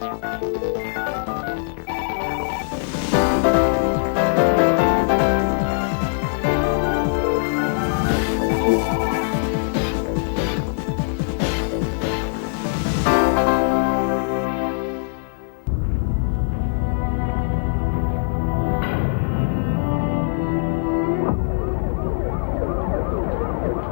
Thank you.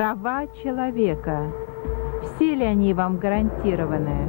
Права человека. Все ли они вам гарантированы?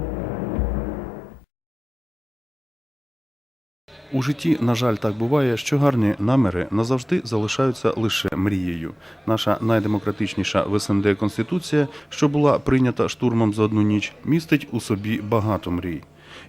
У житті, на жаль, так буває, що гарні наміри назавжди залишаються лише мрією. Наша найдемократичніша в СНД Конституція, що була прийнята штурмом за одну ніч, містить у собі багато мрій.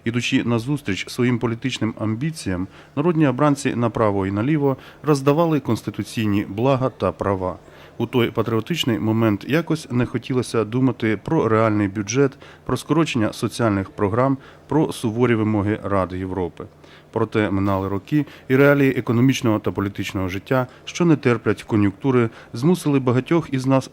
Ідучи назустріч своїм політичним амбіціям, народні обранці направо і наліво роздавали конституційні блага та права. У той патріотичний момент якось не хотілося думати про реальний бюджет, про скорочення соціальних програм, про суворі вимоги Ради Європи. Проте минали роки, і реалії економічного та політичного життя, що не терплять кон'юнктури, змусили багатьох із нас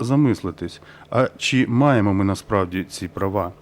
замислитись: а чи маємо ми насправді ці права?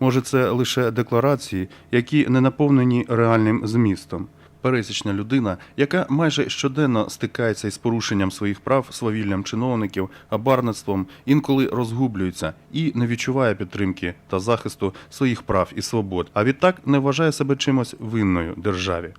Може, це лише декларації, які не наповнені реальним змістом. Пересічна людина, яка майже щоденно стикається із порушенням своїх прав, свавіллям чиновників, абарництвом, інколи розгублюється і не відчуває підтримки та захисту своїх прав і свобод, а відтак не вважає себе чимось винною державі.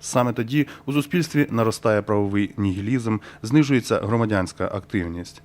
Саме тоді у суспільстві наростає правовий нігілізм, знижується громадянська активність.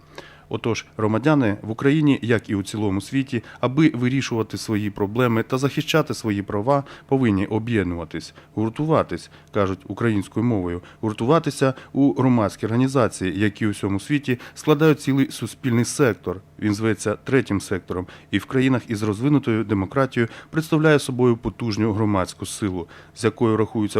Отож, громадяни в Україні, як і у цілому світі, аби вирішувати свої проблеми та захищати свої права, повинні об'єднуватись, гуртуватись, кажуть українською мовою, гуртуватися у громадські організації, які у всьому світі складають цілий суспільний сектор. Він зветься третім сектором, і в країнах із розвинутою демократією представляє собою потужну громадську силу, з якою рахуються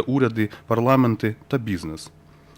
уряди, парламенти та бізнес.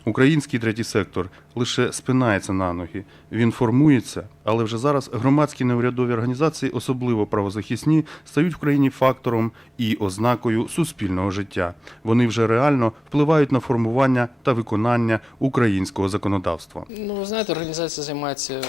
Український третій сектор лише спинається на ноги. Він формується, але вже зараз громадські неурядові організації, особливо правозахисні, стають в країні фактором і ознакою суспільного життя. Вони вже реально впливають на формування та виконання українського законодавства. Ну, ви знаєте, організація займається е,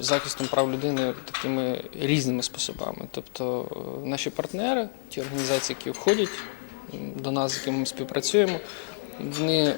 захистом прав людини такими різними способами. Тобто е, наші партнери, ті організації, які входять до нас, з якими ми співпрацюємо, вони е,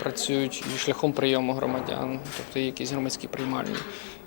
працюють і шляхом прийому громадян, тобто якісь громадські приймальні,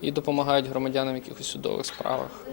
і допомагають громадянам в якихось судових справах,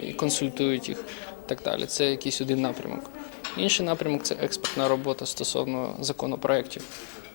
е, і консультують їх і так далі. Це якийсь один напрямок. Інший напрямок це експертна робота стосовно законопроєктів.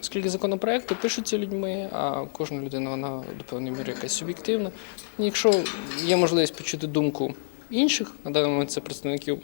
Оскільки законопроекти пишуться людьми, а кожна людина вона до певної міри якась суб'єктивна. Якщо є можливість почути думку інших, на даний момент це представників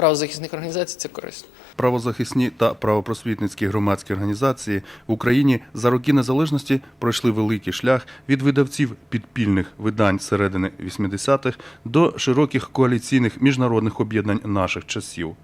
правозахисних організацій, це корисно. Правозахисні та правопросвітницькі громадські організації в Україні за роки незалежності пройшли великий шлях від видавців підпільних видань середини 80-х до широких коаліційних міжнародних об'єднань наших часів.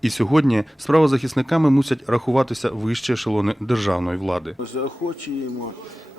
І сьогодні з правозахисниками мусять рахуватися вищі ешелони державної влади. Заохочуємо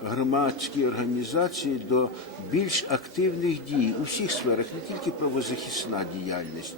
громадські організації до більш активних дій у всіх сферах, не тільки правозахисна діяльність,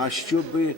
а щоб е,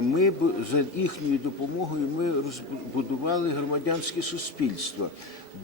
ми за їхньою допомогою ми розбудували громадянське суспільство,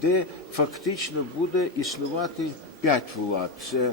де фактично буде існувати п'ять влад: це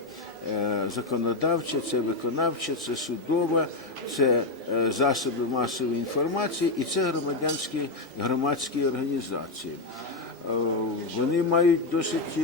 е, законодавча, це виконавча, це судова, це е, засоби масової інформації і це громадянські громадські організації. Вони мають досить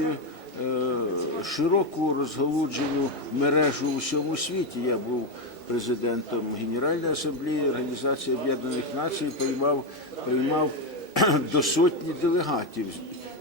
широку розгалуджену мережу у всьому світі. Я був президентом Генеральної асамблеї Організації Об'єднаних Націй, приймав, приймав до сотні делегатів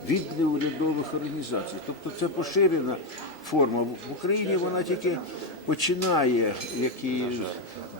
від неурядових організацій. Тобто це поширена форма. В Україні вона тільки починає, як і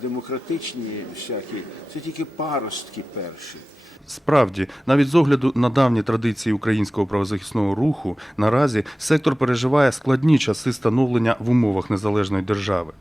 демократичні всякі, це тільки паростки перші. Справді, навіть з огляду на давні традиції українського правозахисного руху, наразі сектор переживає складні часи становлення в умовах незалежної держави,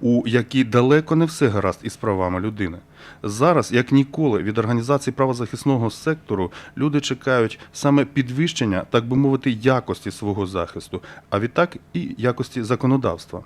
у якій далеко не все гаразд із правами людини. Зараз, як ніколи, від організації правозахисного сектору люди чекають саме підвищення, так би мовити, якості свого захисту, а відтак і якості законодавства.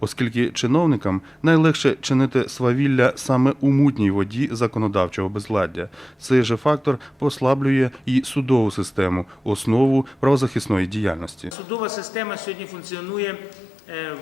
оскільки чиновникам найлегше чинити свавілля саме у мутній воді законодавчого безладдя. Цей же фактор послаблює і судову систему, основу правозахисної діяльності. Судова система сьогодні функціонує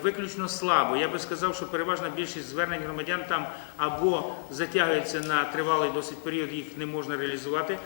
виключно слабо. Я би сказав, що переважна більшість звернень громадян там або затягується на тривалий досить період, їх не можна реалізувати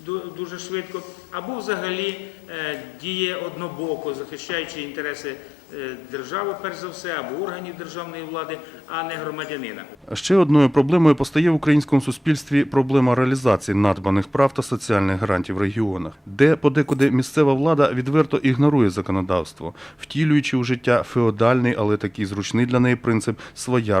ду- дуже швидко, або взагалі е, діє однобоко, захищаючи інтереси е, держави, перш за все, або органів державної влади, а не громадянина. Ще одною проблемою постає в українському суспільстві проблема реалізації надбаних прав та соціальних гарантій в регіонах, де подекуди місцева влада відверто ігнорує законодавство, втілюючи у життя феодальний, але такий зручний для неї принцип своя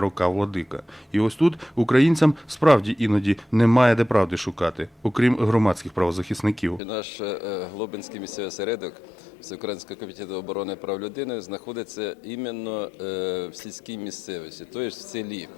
рука владика. І ось тут українцям справді іноді немає де правди шукати, окрім громадських правозахисників. Наш е, Глобинський місцевий осередок Всеукраїнського комітету оборони прав людини знаходиться іменно е, в сільській місцевості, тобто в селі.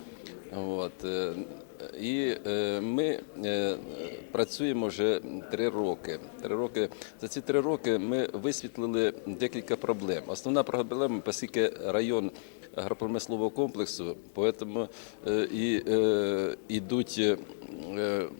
От. е, І е, ми працюємо вже три роки. Три роки. За ці три роки ми висвітлили декілька проблем. Основна проблема, оскільки район агропромислового комплексу, тому і ідуть е,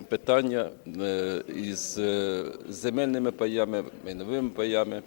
питання е, із е, земельними паями, майновими паями.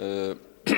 Е,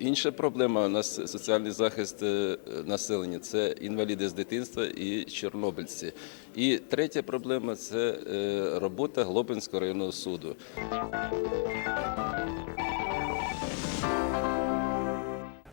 Інша проблема у нас соціальний захист е, населення це інваліди з дитинства і чорнобильці. І третя проблема це е, робота Глобинського районного суду.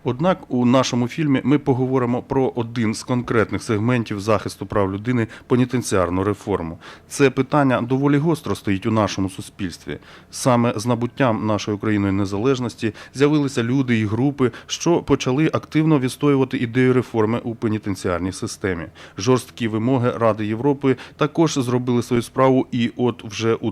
Однак у нашому фільмі ми поговоримо про один з конкретних сегментів захисту прав людини пенітенціарну реформу. Це питання доволі гостро стоїть у нашому суспільстві. Саме з набуттям нашої Україною незалежності з'явилися люди і групи, що почали активно відстоювати ідею реформи у пенітенціарній системі. Жорсткі вимоги Ради Європи також зробили свою справу, і от вже у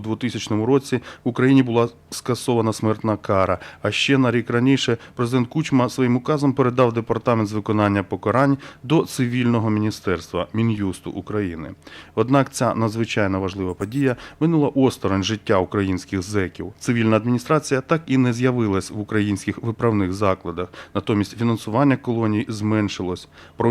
2000 році в Україні була скасована смертна кара. А ще на рік раніше президент Кучма своїм указом передав департамент з виконання покарань до цивільного міністерства Мін'юсту України. Однак ця надзвичайно важлива подія минула осторонь життя українських зеків. Цивільна адміністрація так і не з'явилась в українських виправних закладах. Натомість фінансування колоній зменшилось. Про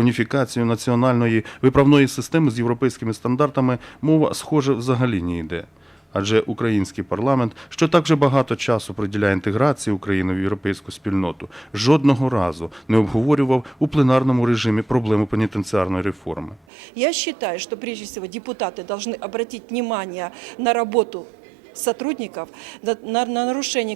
уніфікацію національної виправної системи з європейськими стандартами мова, схоже, взагалі не йде. Адже український парламент, що так же багато часу приділяє інтеграції України в європейську спільноту, жодного разу не обговорював у пленарному режимі проблему пенітенціарної реформи. Я считаю, что прежде всего депутаты должны обратить внимание на работу сотрудников, на, на- на нарушение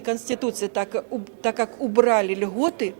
Конституции, так, как уб- так как убрали льготы с-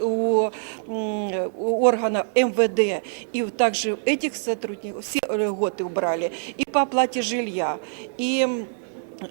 у, органа МВД, и также этих сотрудников все льготы убрали, и по оплате жилья, и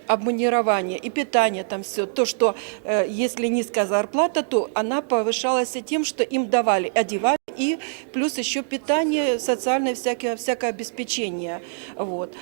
обмунирование и питание, там все. То, что э, если низкая зарплата, то она повышалась тем, что им давали, одевали, и плюс еще питание, социальное всякое, всякое обеспечение. Вот.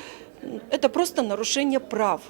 Это просто нарушение прав.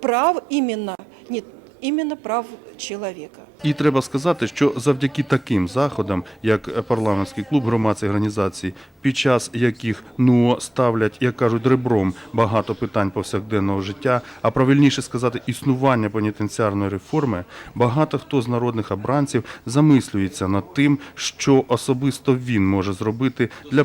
Прав именно, нет, именно прав человека. І треба сказати, що завдяки таким заходам, як парламентський клуб громадських організацій, під час яких НУО ставлять, як кажуть, ребром багато питань повсякденного життя, а правильніше сказати, існування пенітенціарної реформи, багато хто з народних обранців замислюється над тим, що особисто він може зробити для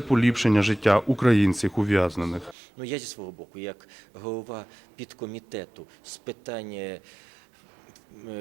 поліпшення життя українців ув'язнених. Ну, я зі свого боку, як голова підкомітету з питань е,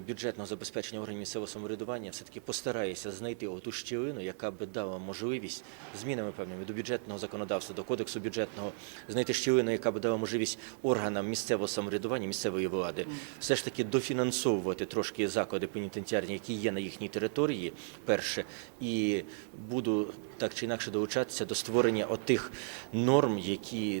бюджетного забезпечення органів місцевого самоврядування, все-таки постараюся знайти оту щілину, яка би дала можливість змінами певними до бюджетного законодавства, до кодексу бюджетного, знайти щілину, яка би дала можливість органам місцевого самоврядування, місцевої влади, все ж таки дофінансовувати трошки заклади пенітенціарні, які є на їхній території, перше, і буду так чи інакше долучатися до створення отих норм, які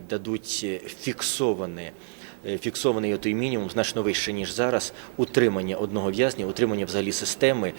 дадуть е, фіксоване. Е, Фіксований той мінімум значно вище ніж зараз. Утримання одного в'язня, утримання взагалі системи,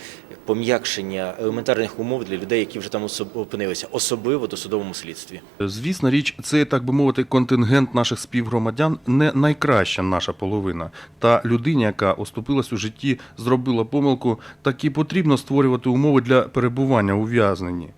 пом'якшення елементарних умов для людей, які вже там опинилися, особливо до судовому слідстві. Звісно, річ, це так би мовити, контингент наших співгромадян не найкраща наша половина. Та людині, яка оступилась у житті, зробила помилку, так і потрібно створювати умови для перебування ув'язненні.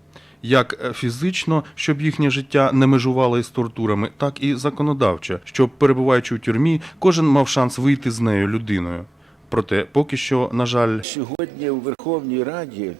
Як е, фізично, щоб їхнє життя не межувало із тортурами, так і законодавчо, щоб перебуваючи у тюрмі, кожен мав шанс вийти з нею людиною. Проте поки що, на жаль, Сьогодні у Верховній Раді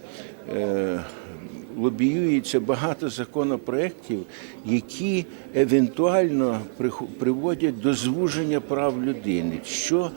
е, лобіюється багато законопроєктів, які евентуально приводять до звуження прав людини, що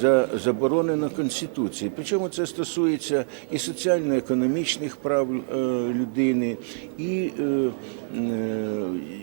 за- заборонено Конституцією. Причому це стосується і соціально-економічних прав е, людини, і е,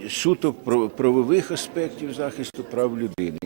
суто про- правових аспектів захисту прав людини.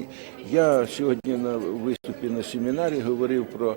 Я сьогодні на виступі на семінарі говорив про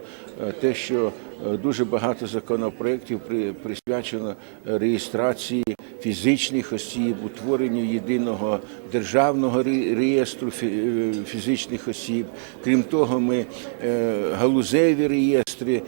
е, те, що е, дуже багато законопроєктів при- присвячено реєстрації фізичних осіб, утворенню єдиного державного реєстру е, фізичних осіб. Крім того, ми е, галузеві реєстри, е,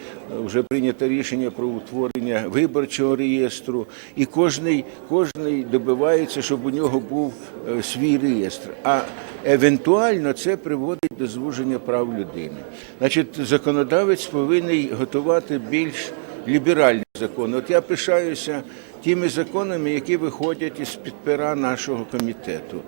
вже прийнято рішення про утворення виборчого реєстру, і кожний, кожний добивається, щоб у нього був свій реєстр. А евентуально це приводить до звуження прав людини. Значить, законодавець повинен готувати більш ліберальні закони. От я пишаюся тими законами, які виходять із під пера нашого комітету.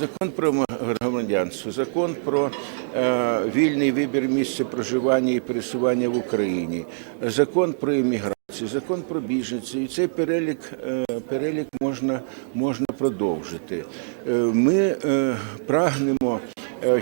Закон про громадянство, закон про е, вільний вибір місця проживання і пересування в Україні, закон про імміграцію, закон про біженців. І цей перелік, е, перелік можна, можна продовжити. Е, Ми е, прагнемо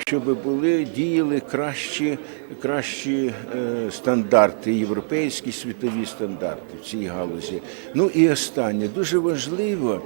щоб були діяли кращі, кращі е, стандарти, європейські світові стандарти в цій галузі. Ну і останнє дуже важливо,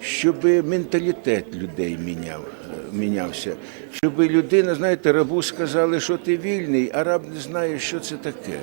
щоб менталітет людей міняв, е, мінявся. Щоб людина, знаєте, рабу сказали, що ти вільний, а раб не знає, що це таке.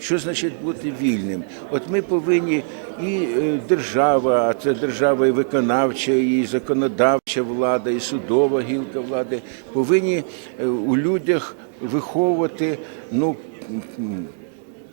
Що значить бути вільним? От ми повинні і е, держава, а це держава і виконавча, і законодавча влада, і судова гілка влади, повинні е, у людях виховувати ну,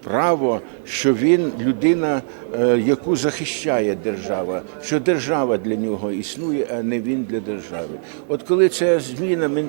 право, що він людина, е, яку захищає держава, що держава для нього існує, а не він для держави. От коли ця зміна е,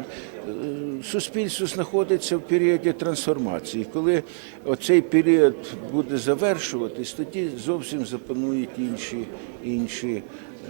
суспільство знаходиться в періоді трансформації, коли оцей період буде завершуватись, тоді зовсім запанують інші, інші,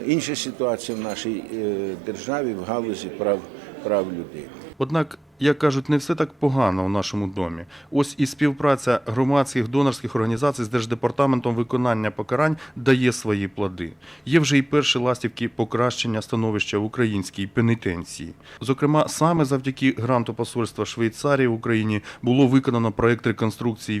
інша ситуація в нашій е, державі в галузі прав, прав людини. Однак, як кажуть, не все так погано у нашому домі. Ось і співпраця громадських донорських організацій з Держдепартаментом виконання покарань дає свої плоди. Є вже і перші ластівки покращення становища в українській пенітенції. Зокрема, саме завдяки гранту посольства Швейцарії в Україні було виконано проект реконструкції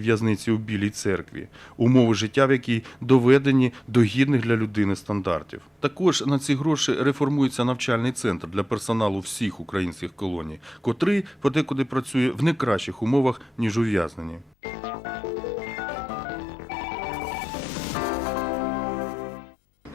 в'язниці у Білій церкві, умови життя в якій доведені до гідних для людини стандартів. Також на ці гроші реформується навчальний центр для персоналу всіх українських колоній, котрий подекуди працює в не кращих умовах ніж ув'язнені.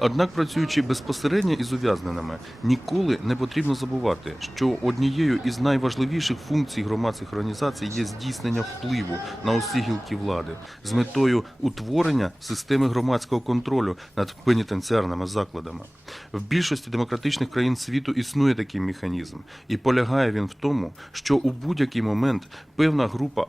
Однак, працюючи безпосередньо із ув'язненими, ніколи не потрібно забувати, що однією із найважливіших функцій громадських організацій є здійснення впливу на усі гілки влади з метою утворення системи громадського контролю над пенітенціарними закладами. В більшості демократичних країн світу існує такий механізм, і полягає він в тому, що у будь-який момент певна група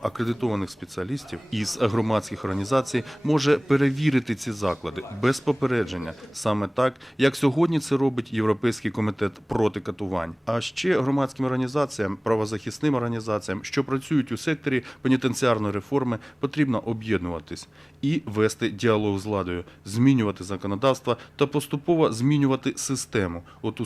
акредитованих спеціалістів із громадських організацій може перевірити ці заклади без попередження, саме так, як сьогодні це робить Європейський комітет проти катувань. А ще громадським організаціям, правозахисним організаціям, що працюють у секторі пенітенціарної реформи, потрібно об'єднуватись і вести діалог з владою, змінювати законодавство та поступово змінювати систему, оту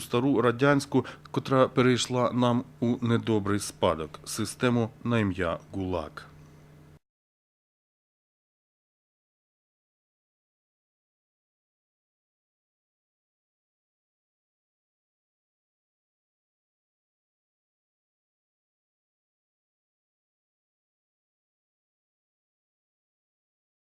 стару радянську, котра перейшла нам у недобрий спадок, систему на ім'я ГУЛАГ.